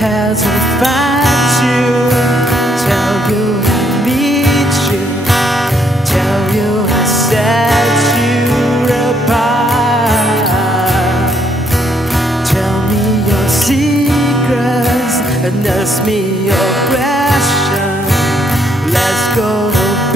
hasn't found you. Tell you I need you. Tell you I set you apart. Tell me your secrets and nurse me your pressure. Let's go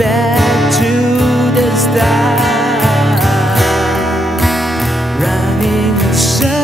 back to the start. Running in circles.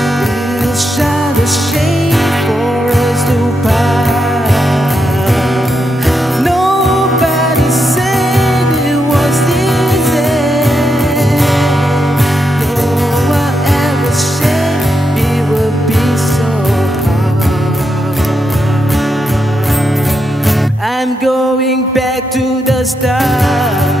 going back to the start.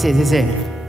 谢谢谢。谢